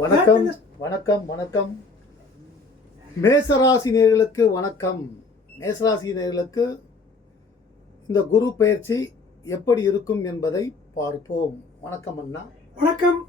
வணக்கம் வணக்கம் வணக்கம். மேசராசி நேயர்களுக்கு வணக்கம். மேசராசி நேயர்களுக்கு இந்த குரு பயிற்சி எப்படி இருக்கும் என்பதை பார்ப்போம். வணக்கம் அண்ணா. வணக்கம்.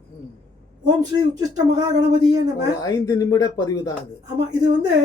ஓம் ஸ்ரீ உச்சிஷ்ட மகா கணபதியே நம்ம ஐந்து நிமிட பதிவு தான் இது. ஆமா இது வந்து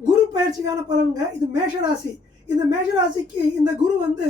குரு பயிற்சிக்கான பலனுங்க இது மேஷராசி. இந்த மேஷராசிக்கு இந்த குரு வந்து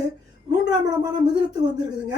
மூன்றாம் இடமான மிதுனத்துக்கு வந்திருக்குதுங்க.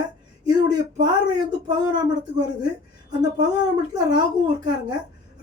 இதனுடைய பார்வை வந்து பதினோராம் இடத்துக்கு வருது. அந்த பதினோராம் இடத்துல ராகுவும் இருக்காருங்க.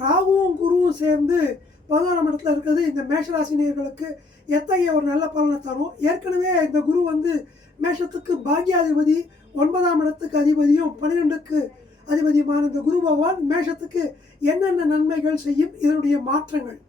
ராகுவும் குருவும் சேர்ந்து பதினோராம் இடத்துல இருக்கிறது இந்த மேஷராசினியர்களுக்கு எத்தகைய ஒரு நல்ல பலனை தரும்? ஏற்கனவே இந்த குரு வந்து மேஷத்துக்கு பாக்யாதிபதி ஒன்பதாம் இடத்துக்கு அதிபதியும் பன்னிரெண்டுக்கு அதிபதியுமான இந்த குரு பகவான் மேஷத்துக்கு என்னென்ன நன்மைகள் செய்யும்? இதனுடைய மாற்றங்கள்.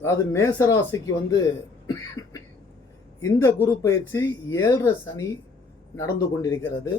அதாவது மேசராசிக்கு வந்து இந்த குரு பயிற்சி ஏழரை சனி நடந்து கொண்டிருக்கிறது.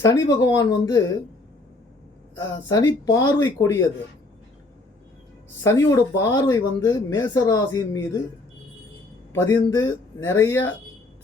சனி பகவான் வந்து சனி பார்வை கொடியது. சனியோட பார்வை வந்து மேசராசியின் மீது பதிந்து நிறைய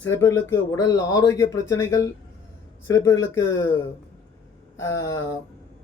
சில பேர்களுக்கு உடல் ஆரோக்கிய பிரச்சனைகள் சில பேர்களுக்கு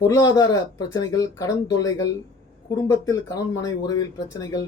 பொருளாதார பிரச்சனைகள் கடன் தொல்லைகள் குடும்பத்தில் கணவன் மனைவி உறவில் பிரச்சனைகள்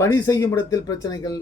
பணி செய்யும் இடத்தில் பிரச்சனைகள்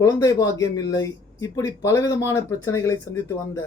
குழந்தை பாக்கியம் இல்லை. இப்படி பலவிதமான பிரச்சனைகளை சந்தித்து வந்த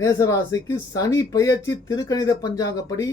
மேசராசிக்கு சனி பயிற்சி திருக்கணித பஞ்சாங்கப்படி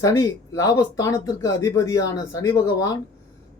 சனி லாபஸ்தானத்திற்கு அதிபதியான சனி பகவான்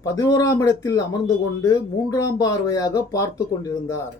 பதினோராம் இடத்தில் அமர்ந்து கொண்டு மூன்றாம் பார்வையாக பார்த்து கொண்டிருந்தார்.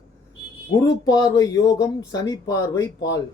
குரு பார்வை யோகம் சனி பார்வை பால்.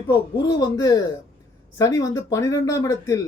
இப்போ குரு வந்து சனி வந்து பன்னிரெண்டாம் இடத்தில்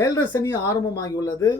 ஏழரை சனி ஆரம்பமாகி உள்ளது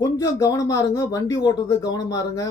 கொஞ்சம் கவனமாக இருங்க வண்டி ஓட்டுறது கவனமாக இருங்க.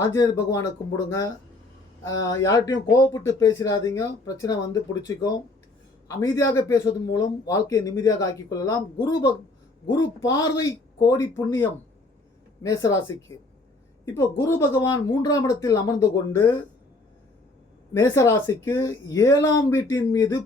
ஆஞ்சநேயர் பகவானை கும்பிடுங்க. யார்கிட்டையும் கோவப்பட்டு பேசிடாதீங்க. பிரச்சனை வந்து பிடிச்சிக்கும் அமைதியாக பேசுவதன் மூலம் வாழ்க்கையை நிம்மதியாக ஆக்கி கொள்ளலாம். குரு பக் குரு பார்வை கோடி புண்ணியம் மேசராசிக்கு. இப்போ குரு பகவான் மூன்றாம் இடத்தில் அமர்ந்து கொண்டு மேசராசிக்கு ஏழாம் வீட்டின் மீது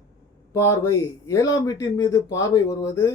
பார்வை ஏழாம் வீட்டின் மீது பார்வை வருவது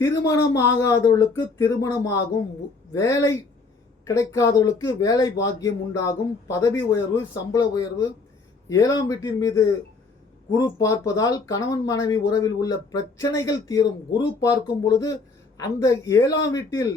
திருமணம் ஆகாதவர்களுக்கு திருமணமாகும். வேலை கிடைக்காதவர்களுக்கு வேலை பாக்கியம் உண்டாகும். பதவி உயர்வு சம்பள உயர்வு. ஏழாம் வீட்டின் மீது குரு பார்ப்பதால் கணவன் மனைவி உறவில் உள்ள பிரச்சனைகள் தீரும். குரு பார்க்கும் பொழுது அந்த ஏழாம் வீட்டில்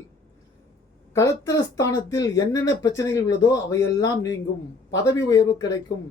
கலத்திரஸ்தானத்தில் என்னென்ன பிரச்சனைகள் உள்ளதோ அவையெல்லாம் நீங்கும். பதவி உயர்வு கிடைக்கும்.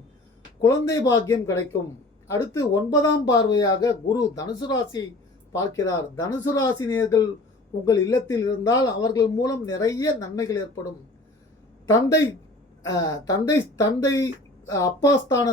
குழந்தை பாக்கியம் கிடைக்கும். அடுத்து ஒன்பதாம் பார்வையாக குரு தனுசு ராசி பார்க்கிறார். தனுசு நேர்கள் உங்கள் இல்லத்தில் இருந்தால் அவர்கள் மூலம் நிறைய நன்மைகள் ஏற்படும். தந்தை தந்தை தந்தை அப்பா ஸ்தான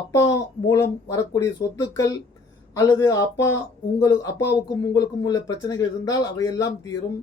அப்பா மூலம் வரக்கூடிய சொத்துக்கள் அல்லது அப்பா உங்களுக்கு அப்பாவுக்கும் உங்களுக்கும் உள்ள பிரச்சனைகள் இருந்தால் அவையெல்லாம் தீரும்.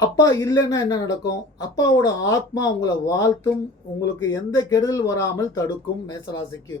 அப்பா இல்லைன்னா என்ன நடக்கும்? அப்பாவோட ஆத்மா உங்களை வாழ்த்தும் உங்களுக்கு எந்த கெடுதல் வராமல் தடுக்கும் மேசராசிக்கு.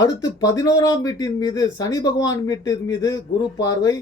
அடுத்து பதினோராம் வீட்டின் மீது சனி பகவான் வீட்டின் மீது குரு பார்வை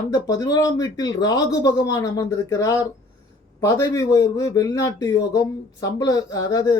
அந்த பதினோராம் வீட்டில் ராகு பகவான் அமர்ந்திருக்கிறார். பதவி உயர்வு வெளிநாட்டு யோகம் சம்பள அதாவது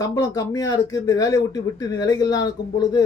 சம்பளம் கம்மியாக இருக்குது இந்த வேலையை விட்டு விட்டு விலைகள்லாம் இருக்கும் பொழுது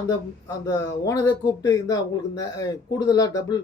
அந்த அந்த ஓனரை கூப்பிட்டு இந்த உங்களுக்கு கூடுதலாக டபுள்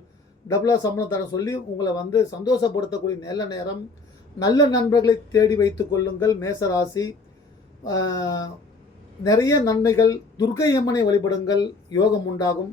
டபுளாக சம்பளம் தர சொல்லி உங்களை வந்து சந்தோஷப்படுத்தக்கூடிய நல்ல நேரம். நல்ல நண்பர்களை தேடி வைத்து கொள்ளுங்கள் மேசராசி. நிறைய நன்மைகள் துர்க்கை அம்மனை வழிபடுங்கள் யோகம் உண்டாகும்.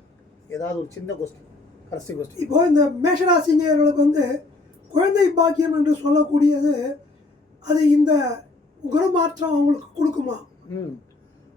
ஏதாவது ஒரு சின்ன கொஸ்டின் கடைசி கொஸ்டின் இப்போ இந்த மேஷராசினியர்களுக்கு வந்து குழந்தை பாக்கியம் என்று சொல்லக்கூடியது அது இந்த குணமாற்றம் அவங்களுக்கு கொடுக்குமா? ம்.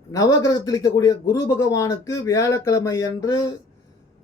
நவகிரகத்தில் இருக்கக்கூடிய குரு பகவானுக்கு வியாழக்கிழமை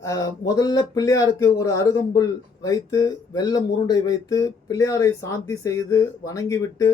அஹ், முதல்ல பிள்ளையாருக்கு ஒரு அருகம்புல் வைத்து வெள்ளம் உருண்டை வைத்து பிள்ளையாரை சாந்தி செய்து வணங்கிவிட்டு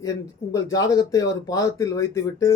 என் உங்கள் ஜாதகத்தை அவர் பாதத்தில் வைத்துவிட்டு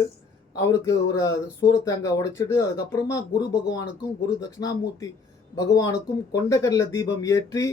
அவருக்கு ஒரு சூரத்தேங்காய் உடைச்சிட்டு அதுக்கப்புறமா குரு பகவானுக்கும் குரு தட்சிணாமூர்த்தி பகவானுக்கும் கொண்டக்கடலை தீபம் ஏற்றி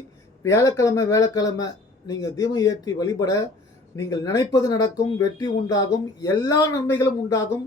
வியாழக்கிழமை வேலைக்கிழமை நீங்கள் தீபம் ஏற்றி வழிபட நீங்கள் நினைப்பது நடக்கும் வெற்றி உண்டாகும் எல்லா நன்மைகளும் உண்டாகும்.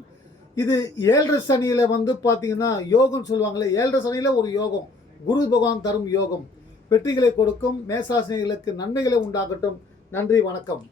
இது ஏழரை சனியில் வந்து பார்த்தீங்கன்னா யோகம்னு சொல்லுவாங்களே ஏழரை சனியில் ஒரு யோகம். குரு பகவான் தரும் யோகம். வெற்றிகளை கொடுக்கும் மேசாசினிகளுக்கு நன்மைகளை உண்டாகட்டும். நன்றி வணக்கம்.